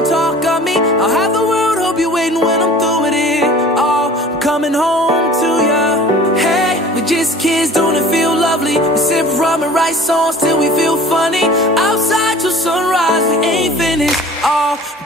they'll talk of me. I'll have the world, hope you're waiting when I'm through with it. Oh, I'm coming home to ya. Hey, we're just kids, don't it feel lovely? We sip rum and write songs till we feel funny. Outside till sunrise, we ain't finished.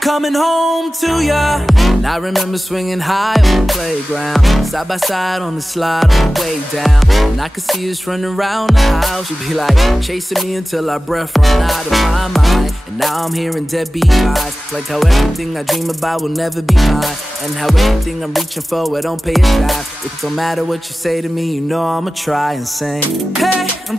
Coming home to ya. And I remember swinging high on the playground, side by side on the slide on the way down. And I could see us running around the house. You'd be like chasing me until our breath run out of my mind. And now I'm hearing deadbeat lies, like how everything I dream about will never be mine, and how everything I'm reaching for I don't pay a dime. It don't matter what you say to me, you know I'ma try and sing. Hey, I'm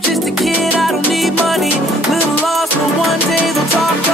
just a kid, I don't need money. Little lost, but one day they'll talk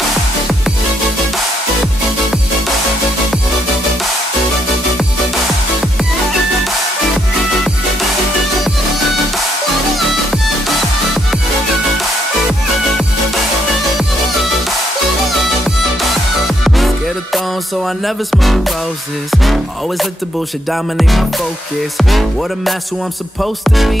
So I never smoke roses. Always let the bullshit dominate my focus. What a mess, who I'm supposed to be.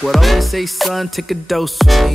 What I always say, son, take a dose for me.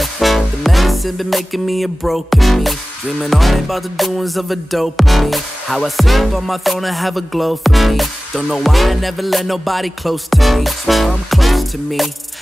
The medicine been making me a broken me. Dreaming all about the doings of a dopamine. How I sit up on my throne and have a glow for me. Don't know why I never let nobody close to me. So come close to me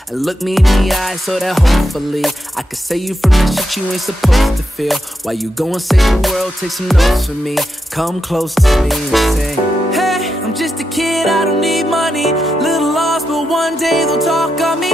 and look me in the eye so that hopefully I can say you from that shit you ain't supposed to feel. While you go and save the world, take some notes from me. Come close to me and say, Hey, I'm just a kid, I don't need money. Little lost, but one day they'll talk of me.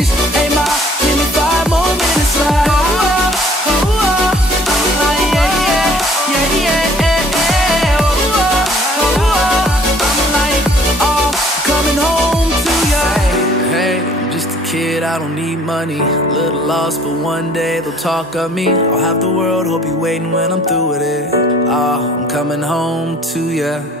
Kid, I don't need money. Little lost, but one day they'll talk of me. I'll have the world, hope you waiting when I'm through with it. Oh, I'm coming home to ya.